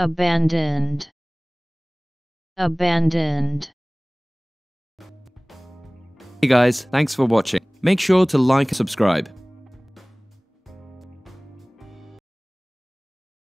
abandoned, abandoned. Hey guys, thanks for watching. Make sure to like and subscribe.